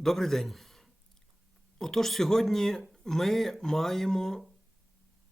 Добрий день. Отож, сьогодні ми маємо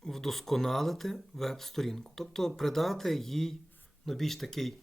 вдосконалити веб-сторінку, тобто придати їй ну, більш такий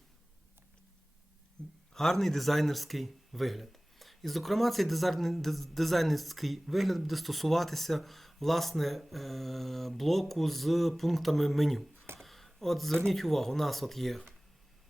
гарний дизайнерський вигляд. І, зокрема, цей дизайнерський вигляд буде стосуватися власне е, блоку з пунктами меню. От зверніть увагу, у нас от є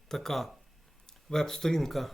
така веб-сторінка,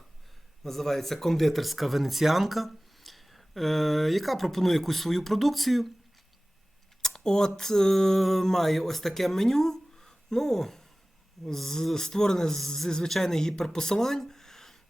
називається кондитерська венеціанка, е, яка пропонує якусь свою продукцію. От е, має ось таке меню. Ну, створене зі звичайних гіперпосилань.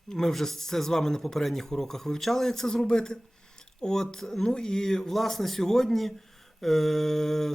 Ми вже це з вами на попередніх уроках вивчали, як це зробити. От, ну і власне сьогодні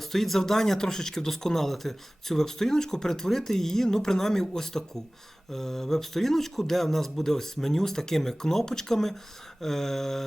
стоїть завдання трошечки вдосконалити цю веб-сторіночку, перетворити її, ну, принаймні, ось таку е, веб-сторіночку, де в нас буде ось меню з такими кнопочками, е,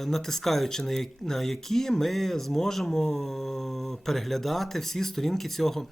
натискаючи на, які ми зможемо переглядати всі сторінки цього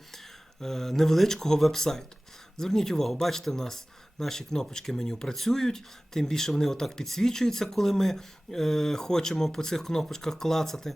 е, невеличкого веб-сайту. Зверніть увагу, бачите, в нас наші кнопочки меню працюють, тим більше вони отак підсвічуються, коли ми е, хочемо по цих кнопочках клацати.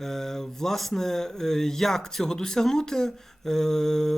Е, власне, е, як цього досягнути, е,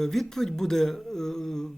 відповідь буде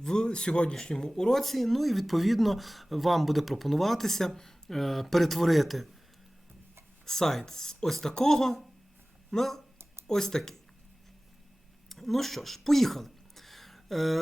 в сьогоднішньому уроці. Ну і відповідно вам буде пропонуватися перетворити сайт з ось такого на ось такий. Ну що ж, поїхали.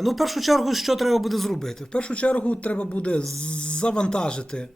Ну, в першу чергу, що треба буде зробити? В першу чергу, треба буде завантажити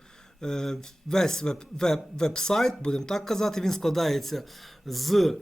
весь веб, веб, веб-сайт, будемо так казати. Він складається з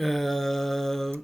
е,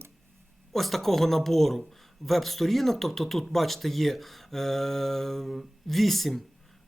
ось такого набору веб-сторінок. Тобто тут, бачите, є е, 8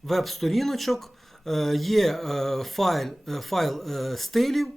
веб-сторіночок, е, є е, файл, е, файл е, стилів.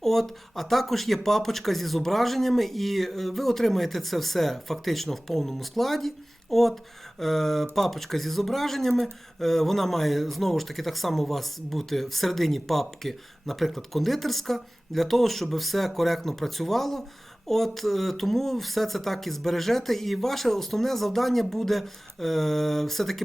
От, а також є папочка зі зображеннями, і е, ви отримаєте це все фактично в повному складі. От, е, папочка зі зображеннями, е, вона має знову ж таки так само у вас бути всередині папки, наприклад, кондитерська, для того, щоб все коректно працювало. От е, тому все це так і збережете. І ваше основне завдання буде е, все-таки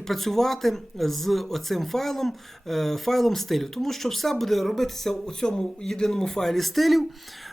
працювати з оцим файлом, е, файлом стилів. Тому що все буде робитися у цьому єдиному файлі стилів.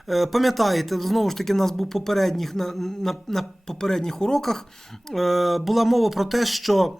Е, пам'ятаєте, знову ж таки, у нас був попередніх, на, на, на попередніх уроках е, була мова про те, що.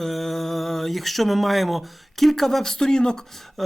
Е, Якщо ми маємо кілька веб-сторінок, е,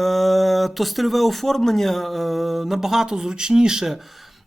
то стильове оформлення набагато зручніше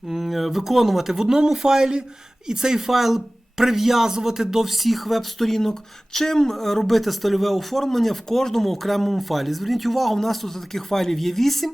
виконувати в одному файлі, і цей файл прив'язувати до всіх веб-сторінок, чим е, робити стильове оформлення в кожному окремому файлі. Зверніть увагу, у нас тут таких файлів є 8.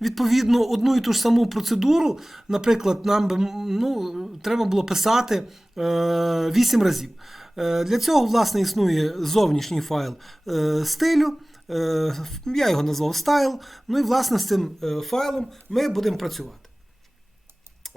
Відповідно, одну і ту ж саму процедуру, наприклад, нам би ну, треба було писати е, 8 разів. Е, Для цього, власне, існує зовнішній файл е, стилю. Е, Я його назвав style. Ну і, власне, з цим е, файлом ми будемо працювати.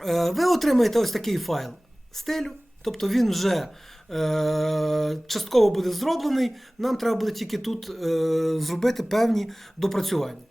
Е, Ви отримаєте ось такий файл стилю, тобто він вже е, частково буде зроблений. Нам треба буде тільки тут е, зробити певні допрацювання.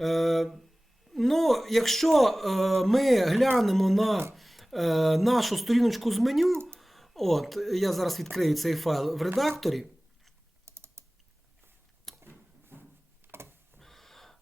Е, Ну, якщо е, ми глянемо на е, нашу сторіночку з меню, от, я зараз відкрию цей файл в редакторі.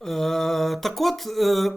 Е, так от, е,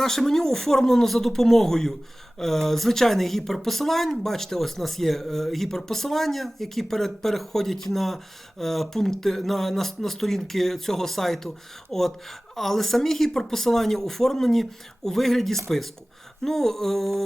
Наше меню оформлено за допомогою е, звичайних гіперпосилань. Бачите, ось у нас є е, гіперпосилання, які пере- переходять на е, пункти на, на, на сторінки цього сайту. От. Але самі гіперпосилання оформлені у вигляді списку. Ну,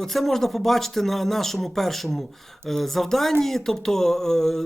е, це можна побачити на нашому першому е, завданні, тобто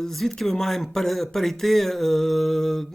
е, звідки ми маємо пере- перейти е,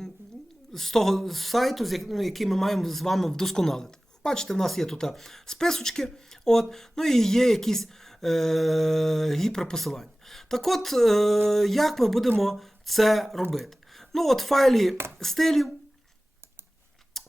з того сайту, ну, який ми маємо з вами вдосконалити. Бачите, в нас є тут списочки, от, ну і є якісь е, гіперпосилання. Так от, е, як ми будемо це робити? Ну, от файлі стилів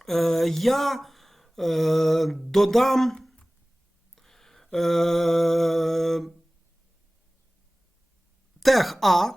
е, я е, додам. Е, А,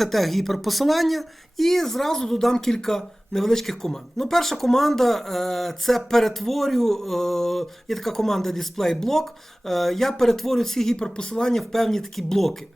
це тег гіперпосилання, і зразу додам кілька невеличких команд. Ну, перша команда е, це перетворю, е, є така команда display block. Е, я перетворю ці гіперпосилання в певні такі блоки.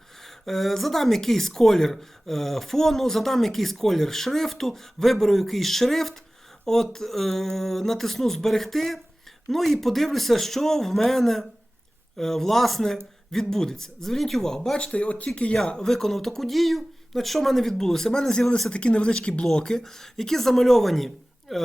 Задам якийсь колір фону, задам якийсь колір шрифту, виберу якийсь шрифт, от, натисну зберегти. Ну і подивлюся, що в мене власне відбудеться. Зверніть увагу, бачите, от тільки я виконав таку дію, значить, що в мене відбулося? У мене з'явилися такі невеличкі блоки, які замальовані е,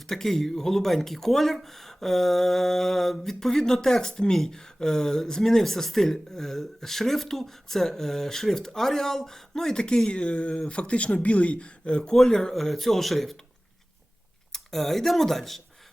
в такий голубенький колір. Е, відповідно, текст мій е, змінився стиль е, шрифту, це е, шрифт Arial, ну і такий е, фактично білий е, колір е, цього шрифту. Е, йдемо далі.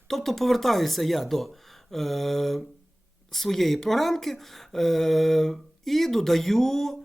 Тобто повертаюся я до е, своєї програмки е, і додаю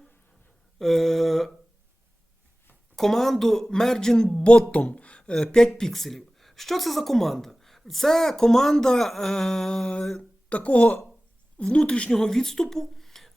е, команду Merging Bottom е, 5 пікселів. Що це за команда? Це команда е, такого внутрішнього відступу,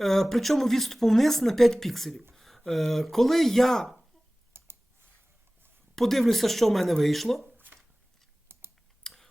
е, причому відступу вниз на 5 пікселів. Е, коли я подивлюся, що в мене вийшло,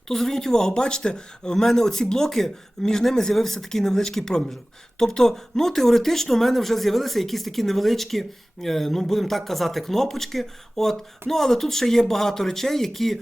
то зверніть увагу, бачите, в мене оці блоки, між ними з'явився такий невеличкий проміжок. Тобто, ну, теоретично, в мене вже з'явилися якісь такі невеличкі, е, ну, будемо так казати, кнопочки. От. Ну, але тут ще є багато речей, які,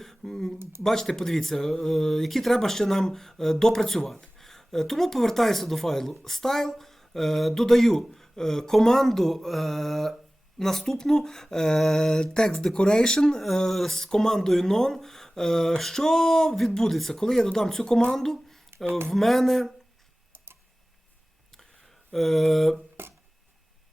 бачите, подивіться, е, які треба ще нам е, допрацювати. Тому повертаюся до файлу Style, додаю команду. Наступну text decoration е, з командою non. Е, що відбудеться? Коли я додам цю команду, е, в мене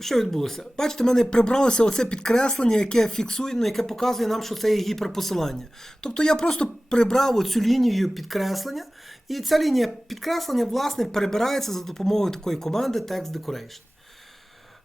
що відбулося? Бачите, в мене прибралося оце підкреслення, яке фіксує, ну, яке показує нам, що це є гіперпосилання. Тобто я просто прибрав оцю лінію підкреслення, і ця лінія підкреслення, власне, перебирається за допомогою такої команди text decoration.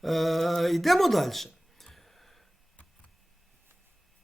Е, йдемо далі.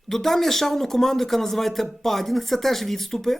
Додам я ще одну команду, яка називається padding, це теж відступи.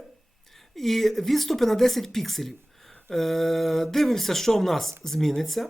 І відступи на 10 пікселів. Е, дивимося, що в нас зміниться.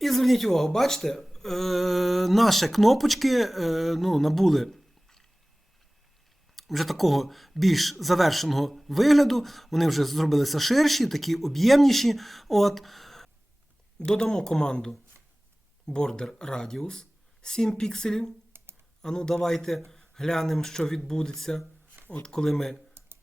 І зверніть увагу, бачите, е, наші кнопочки ну, набули вже такого більш завершеного вигляду. Вони вже зробилися ширші, такі об'ємніші. От. Додамо команду Border Radius 7 пікселів. А ну, давайте глянемо, що відбудеться. От коли ми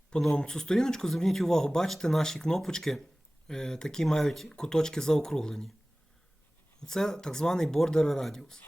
поновимо цю сторіночку, зверніть увагу, бачите, наші кнопочки е, такі мають куточки заокруглені. Це так званий Border Radius.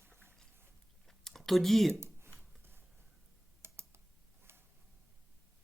Тоді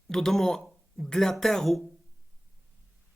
додамо для тегу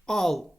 all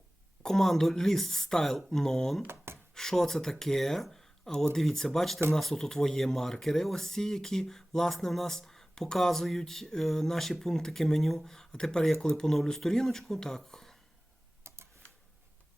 команду list style non. Що це таке? А от дивіться, бачите, у нас тут є маркери, ось ці, які, власне, в нас показують е, наші пунктики меню. А тепер я коли поновлю сторіночку, так.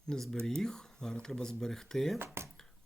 Не зберіг. Зараз треба зберегти.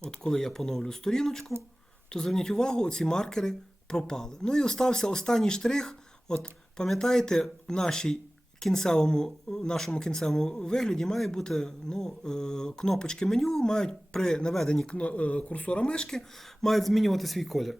От коли я поновлю сторіночку, то зверніть увагу, оці маркери пропали. Ну і остався останній штрих. От пам'ятаєте, в нашій кінцевому, в нашому кінцевому вигляді має бути ну, е, кнопочки меню, мають при наведенні е, курсора мишки мають змінювати свій колір.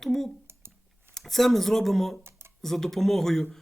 Тому це ми зробимо за допомогою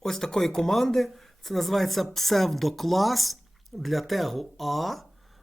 ось такої команди. Це називається псевдоклас для тегу А,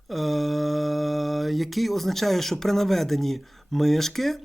е, який означає, що при наведенні мишки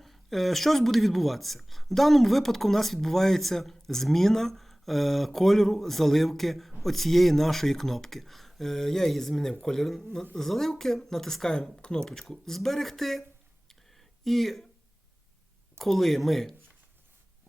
щось буде відбуватися. В даному випадку у нас відбувається зміна е, кольору заливки оцієї нашої кнопки. Е, я її змінив колір заливки, натискаємо кнопочку Зберегти. І коли ми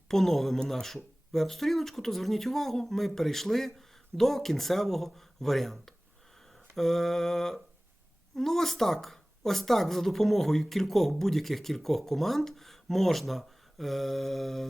поновимо нашу веб-сторіночку, то зверніть увагу, ми перейшли до кінцевого варіанту. Е, ну, ось так. Ось так за допомогою кількох будь-яких кількох команд можна е,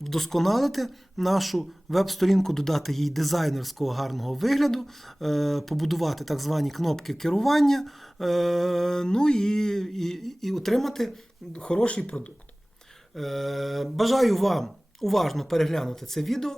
вдосконалити нашу веб-сторінку, додати їй дизайнерського гарного вигляду, е, побудувати так звані кнопки керування, е, ну і, і, і отримати хороший продукт. Е, Бажаю вам уважно переглянути це відео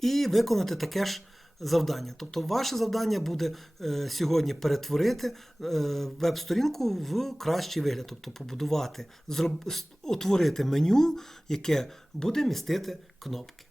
і виконати таке ж завдання. Тобто, ваше завдання буде е, сьогодні перетворити е, веб-сторінку в кращий вигляд, тобто побудувати, зроб, утворити меню, яке буде містити кнопки.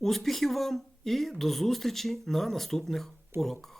Успіхів вам і до зустрічі на наступних уроках.